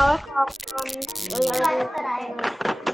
เอาไว้คอกันเอออะไร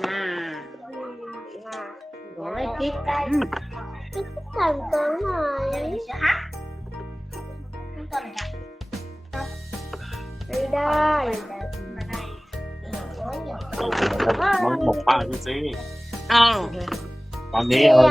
น่าเดี๋ยวไว้คิดกันสั่งตัวหน่อยไม่ได้น้องบอกป้าดูสิอ้าวตอนนี้เอา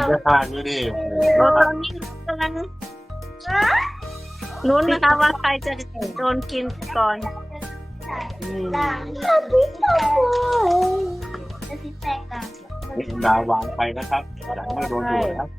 เสื้อผ้าด้วยดิโอ้โหตอนนี้กำลังลุ้นนะคะว่าใครจะโดนกินก่อนอืมคุณดาววางไปนะครับยังไม่โดนดูดนะครับ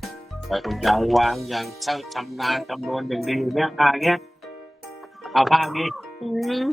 แต่คุณดาววางอย่างเช่าชำนาญจำนวนอย่างดีเนี่ยอ่าเงี้ยเอาผ้านี้อืม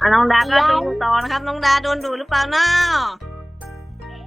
อะน้องดาก็ดูต่อนะครับ น้องดาโดนดูดหรือเปล่าเนาะ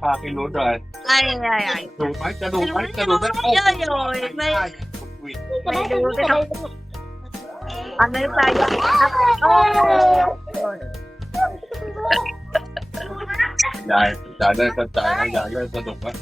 ผ้าพี่รู้เลยไอ้ไอ้ไอ้ดูดไหมจะดูดไหมจะดูดไหมเยอะเลยไม่จะได้ดูจะได้อันนี้ไปยังครับโอ้ ยยายยายเล่นสนใจนะยายเล่นสนุกนะ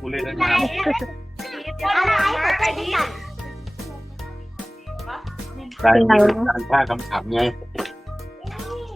กูเล่นได้นานอะไรไปที่ไหนยายมีการผ้าคำถามไง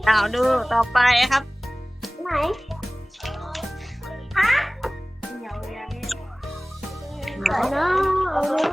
เอาดูต่อไปครับ ไหนเอาเนาะเอาเนา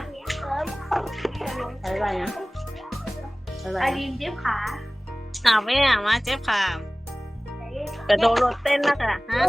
ะใช้อะไรนะ อะไรอาดินเจ็บขาเอาไม่อะมาเจ็บค่ะกระโดดรถเต้นนะกะฮะ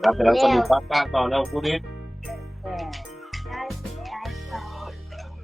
แล้วครับเดี๋ยวเราสนุกป้าต่อแล้วคู่นี้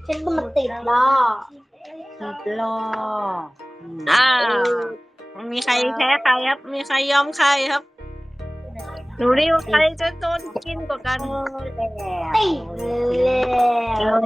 ฉันก็มันติดล้อติดล้ออ่ามีใครแพ้ใครครับ มีใครยอมใครครับดูดิว่าใครจะโดนกินกว่ากันติดแล้ว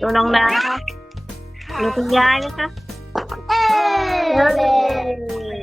ดูน้องดาครับดูคุณยายนะคะเอ้ย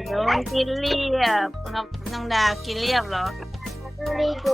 โดนกินเรียบครับน้องดากินเรียบเหรอรีกู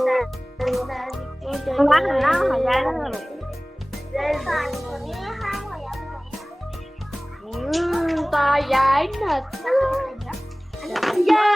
ร้านหันหน้าหายายแล้วเหรออืมตายายหนักเย้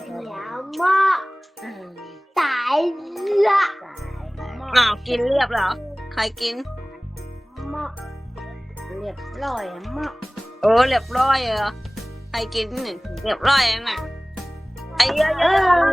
เสียมากตายละอ้าวกินเรียบเหรอ ใครกิน มากเรียบร้อยมากโอ้เรียบร้อยเหรอใครกินหนึ่งเรียบร้อยแล้วน่ะไอ้เยอะเอ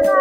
เยอ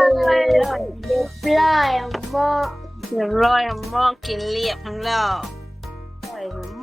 อะเรียบร้อยมากเรียบร้อยมากกินเรียบทั้งแล้ว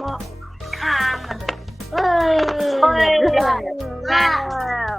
มากคางมันเอ้ยโอ้ยเรียบร้อยแล้ว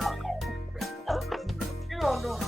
โดนโดน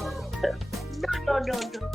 โดนโดนโดน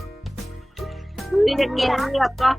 ที่จะกินเรียบก็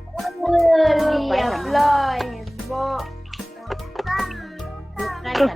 เรียบร้อย มากแล้ว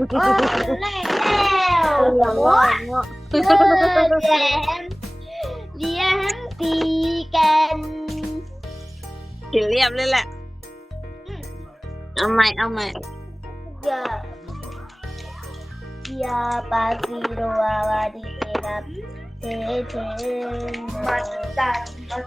เลี้ยงตีกันกินเรียบเลยแหละ เอาใหม่เอาใหม่ยายาปาซิโรวาวาดิเอนับเทเทมัตันมัสตัน ละ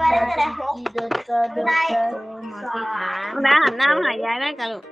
ปาซิโดโตโดโตมาสิขาน้องดาหันหน้ามาหายายได้กันลูก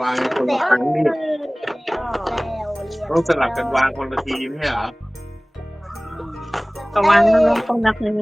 วางคนละครั้งนี่ต้องสลับกันวางคนละทีไม่ใช่เหรอประมาณนั้นต้องนับหนึ่ง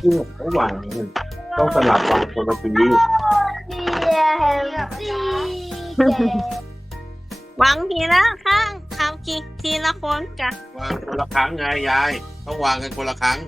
ที่ต้องวางนี่ต้องสลับวางคนละที วางทีละข้างข้ามทีทีละคนจ้ะวางคนละครั้งไงยาย ต้องวางกันคนละครั้ง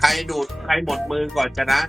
ใครดูดใครหมดมือก่อนชนะ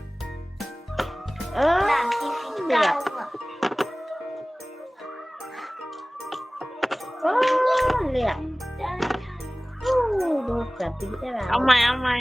เออเดียโอ้เหลี่ยมดูเกือบปีได้แล้วเอาใหม่เอาใหม่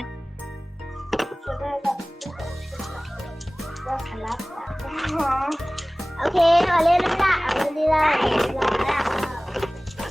โอเคเอาเล่นแล้วล่ะเอาเล่นดีละ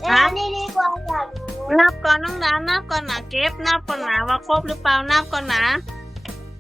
แล้วนี่ดีกว่าอยากรู้นับก่อนน้องดานับก่อนนะเก็บนับก่อนนะว่าครบหรือเปล่านับก่อนนะ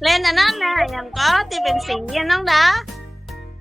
เล่นอันนั้นแหละอย่างก็ที่เป็นสีอะน้องดา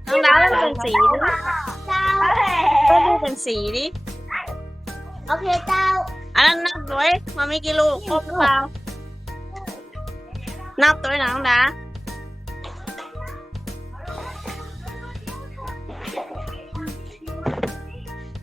น้องดาเล่นเป็นสีดิเจ้าเล่นเป็นสีดิโอเคเจ้าอันนั้นนับด้วยมันมีกี่ลูกครบหรือเปล่านับด้วยนะน้องดา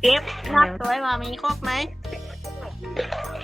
เก็บนับตัวไว้ว่ามีครบไหม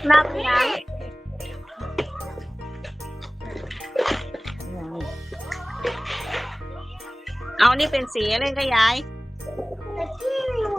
นับยังเอานี่เป็นสีอะไรก็ย้าย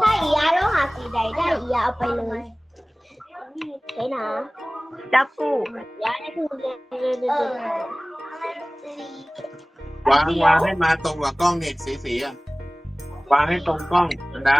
ถ้าอียาแล้วหาสีใดได้อียาเอาไปเลยใช่นะจับกู้ยานี่คือเออวางวางให้มาตรงกับกล้องเนี่ยสีสีๆอะวางให้ตรงกล้องอันดา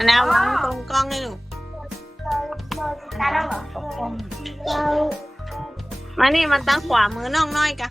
อันนั้นวางตรงกล้องให้หนูตาต้องเหรอเรามานี่มันตั้งขวามือน้องน้อยกะ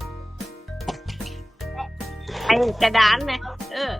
ไอกระดานไหมเออ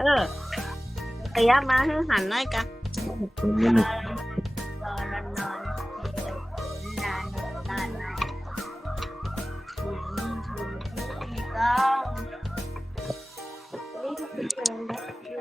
เออขยับมาให้หันน้อยกะ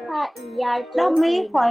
ถ้าอียาแล้วมีข่อย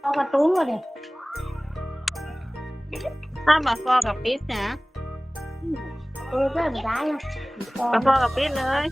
เอาการะตุ้นมาเนี่ยถ้ามาฟอกับปิดนะเออเริ่มได้นะมาฟอกับปิดเลย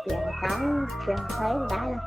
เสียงทั้งเสียงใช้ได้นะ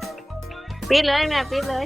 ปิดเลยแม่ปิดเลย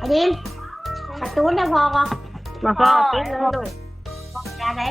อดินการ์ตูนได้พอก่อนมาฟอกับปิดเลยลูกยาไหน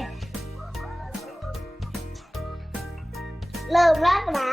เริ่มแล้วนะ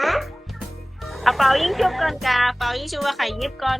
เอาเป่ายิงชุบก่อนกาเป่ายิงชุบว่าไข่ยิบก่อน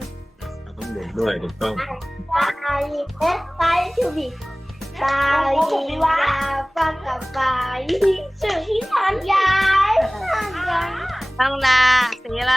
ต้องหมุนด้วยถูกต้องไปเอ๊ะไปชูบิไปยาฟังกับไปสื่อที่ทานยายทานยายตั้งดาสีอะไร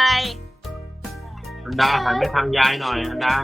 อันดาหันไปทางยายหน่อยอันดา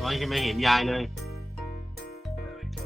น้อยจะไม่เห็นยายเลย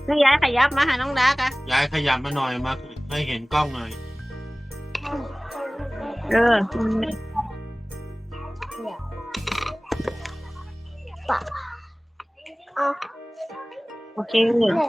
นี่ย้ายขยับมาหาน้องดากะยายขยับมาหน่อยมาให้เห็นกล้องหน่อย เออ เอาโอเคไม่ใส่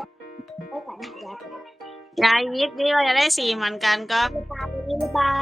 ยายายยิบนี่ว่าจะได้สีเหมือนกันก็ตาตรงนี้หรือเปล่า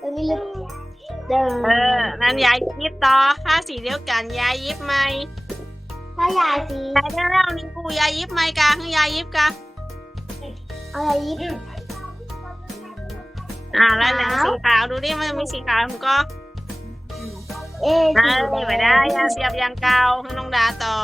ตรงนี้หรือเดินเออนั้นยายยิบต่อถ้าสีเดียวกันยายยิบไหมถ้ายายสียายได้แล้วนี่กูยายยิบไหมกาคือยายยิบกะอะไรยิบอ่าแล้วเหลืองสีขาวดูดิมันจะมีสีขาวผมก็ เอ๊ะอ่าสีนี่ไปได้ยาเสียบยางเกาให้น้องดาต่อ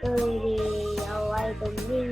เออดีเอาไว้ตรงนี้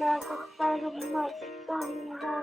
มาก็ไปก็มาก็มา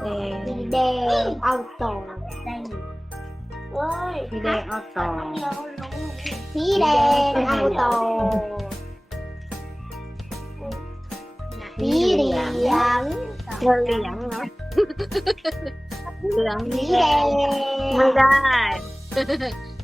แดงสีแดงเอาต่อได้เฮ้ยสีแดงเอาต่อสีแดงเอาต่อ สีเหลืองเหลืองเหลืองเนาะเหลืองสีแดงไม่ได้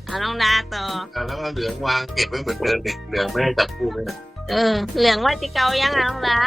เอาน้องดาต่อแล้วก็เหลืองวางเก็บไว้เหมือนเดิมเด็กเหลืองไม่ให้จับคู่ไว้นะเออ เหลืองไว่าที่เกายังอะน้องดา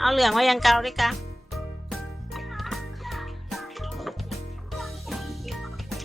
เอาเหลืองไว้ยังเกาด้วยกัน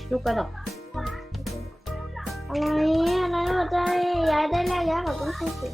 ลูกกระดกอะไรอะไรหัวใจยายได้แล้วยายขอต้องซื้อสิ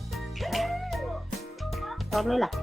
ตอนนี้ล่ะเออตอนนี้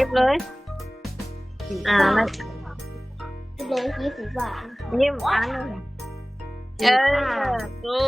ยิบเลยอ่าแล้วเลยสีสีฟ้ายิ้มอันหนึ่งเออดู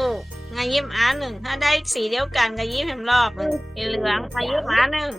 งานยิ้มอันหนึ่งถ้าได้สีเดียวกันก็ยิ้มแหมรอบหนึ่งสีเหลืองมายิ้มอันหนึ่ง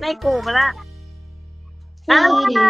ได้กูไปละสีดี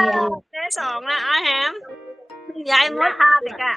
ได้สองละเอาแฮมย้ายมดพาไปกะ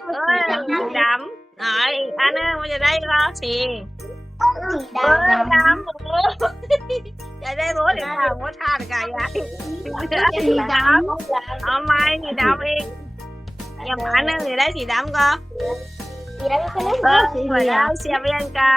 เอ้ยสีดำอ๋ออีกอันหนึงมันจะได้รอบสี สีดำดำโอ้โหอย่าได้รถเดี๋ยวถามมดทานกะยายสีดำเอาไม้สีดำเอีกอย่างอันหนึงหรือได้สีดำก็เออสวยแล้วเสียบยังเก่า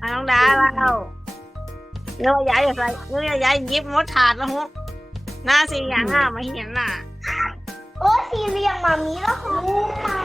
มาน้องดาเราเนื้อใหญ่ใส่เนื้อใหญ่ยิบมดถาดแล้วฮะหน้าสีอย่างอะมาเห็นน่ะโอ้สีเหลืองมามีแล้วค่ะ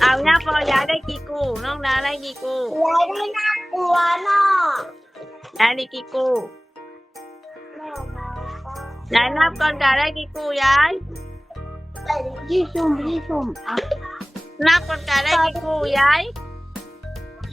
เอาหน้าปอยายได้กี่กูน้องดาได้กี่กูยายได้น่ากลัวเนาะยายได้กี่กูยายนับก่อนกาได้กี่กูยายยี่ชุ่มยี่ชุ่มอะนับก่อนกาได้กี่กูยาย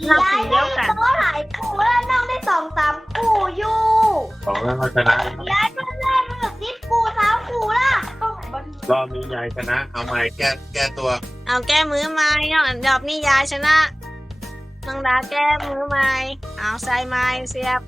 นับสีเดียวกันยายได้ตัวหลายคู่แล้วน้องได้สองสามคู่อยู่สองแล้วก็ชนะยายก็ได้มาแบบสิบคู่สามคู่ละ รอบนี้ยายชนะ เอาใหม่แก้แก้ตัว เอาแก้มือมาเนาะดอกนี่ยายชนะน้องดาแก้มือใหม่เอาใส่ไม้เสียบ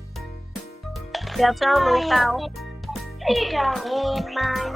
เสียบเข้ารูเตาเกมมัน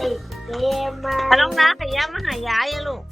ติดเกมมันอะน้องดาขยับมาหายายอะลูก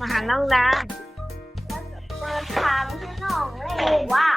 มาหาน้องดาเปิดถามที่น้องเลยว่า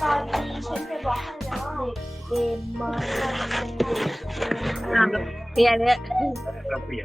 ตอนนี้ฉันไปบอกให้แล้วว่า เกมมันอะเปลี่ยนเลยเราเปลี่ยน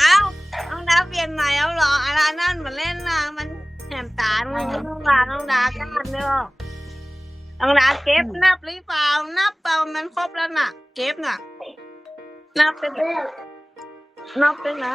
อ้าวน้องดาเปลี่ยนใหม่แล้วเหรออะไรนั่นมาเล่นนะมันแหมตาน้องน้องดาน้องดากันเด้อน้องดาเก็บนับหรือเปล่า นับเปล่ามันครบแล้วน่ะ เก็บน่ะ นับเป็นนับเป็นนะ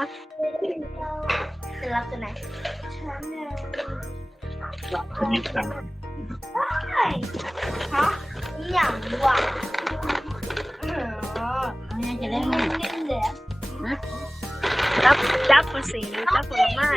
จะรับตัวไหนฉันเนี่ยยิ บจังฮะนี่อย่างวะนี่จะได้ไหมเล่นเลยจับจับภาษีจับผลไม้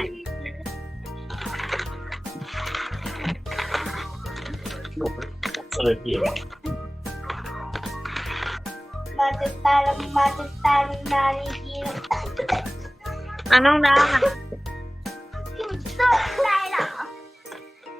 เออเปลี่ยนมาจะตายแล้วมาจะตายนาลีกีอะน้องดาที่มันตกใจเหรอ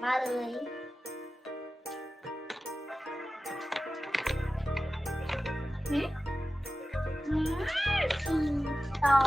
มาเลย สี่ต่อ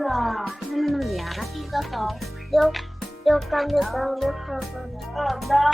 สองนั่นมันเหลือละสี่ต่อสองเดี๋ยวเดี๋ยวกันเดี๋ยวกันเดี๋ยวกันเออได้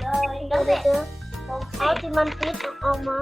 ได้เดี๋ยวเดี๋ยวเอาที่มันปิดออกมา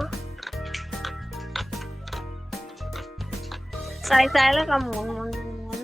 ใส่ใส่แล้วก็หมุนหมุนหมุน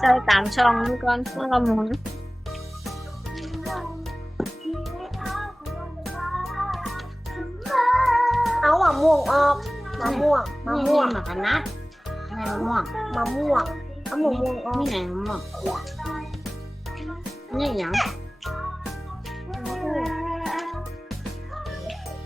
ใส่ตามช่องนี่ก่อนแล้วก็หมุน อามะม่วงออกมะม่วงมะนี่ม่วงหมักกันนัดอะไรมะม่วงมะม่วงเอามะม่วงออกนี่ไหนมะม่วงนี่หยัง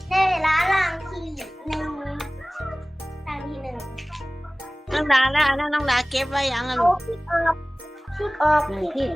ได้เวลาล้างที่หนึ่งล้างที่หนึ่งน้องดาแล้วอันนั้นน้องดาเก็บไว้ยังอะเอาลูกพริกออกพริกออกหนึ่งพริก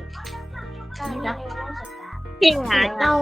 ที่นี่จ้ะทิ้งหายเอา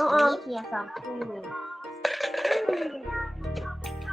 เอาเอาเขียสองคู่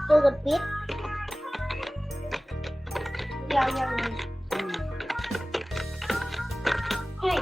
เจอกับปิดยาวๆเลยอืมเฮ้ย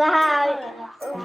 ว้าว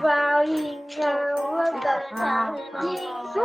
ว้าวยิงเงาแล้วก็ทางให้น้องยิ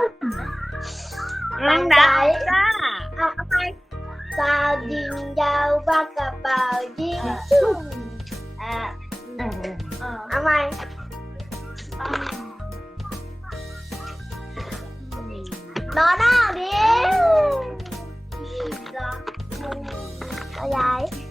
ง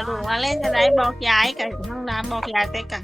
กับลูกว่าเล่นจะได้บอกย้ายกับน้องดาบอกย้ายไปกัน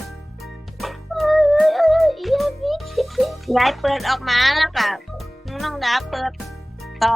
ย้ายเปิดออกมาแล้วก็น้องดาเปิดต่อ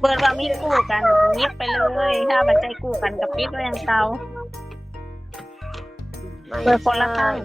เปิดว่ามีกู้กันนิบไปเลยถ้าบันใจกู้กันกับปิดไว้อยังเตาเปิดคนละข้าง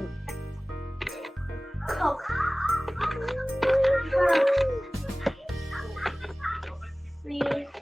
เ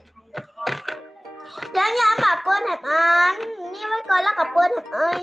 ขายังยังมาเปิ้ลแหบอัน นี่ไว้ก่อนแล้วกับเปิ้ลแหบเอ้ย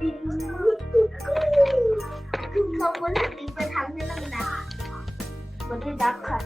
ปิดเขาคนที่ไปทำให้นั่นนะมันที่ดักค่ะ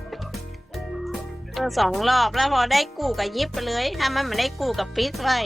เปิดสองรอบแล้วพอได้กู้กับยิบไปเลยถ้ามันไม่ได้กู้กับปิดไว้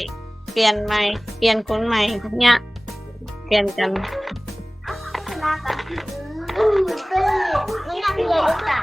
เปลี่ยนใหม่เปลี่ยนคนใหม่เนี่ยเปลี่ยนกันชนะกันอือเป็นไม่น่าเพียรจ้ะ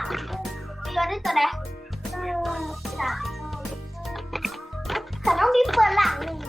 เปิดหลังหนึ่ง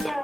เดี๋ยว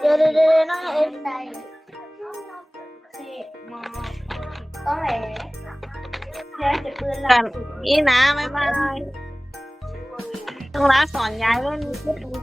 เดี๋ยวเดี๋ยวเดี๋ยวน้องเอ็มไดต้องแหลเดี๋ยวจะเปิดหลังนอีนะบ๊ายบายต้องรักสอนยายเล่น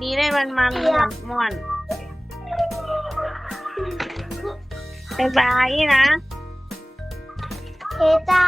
ดีได้มันมันๆม่วนบายบายนะเทเจ้า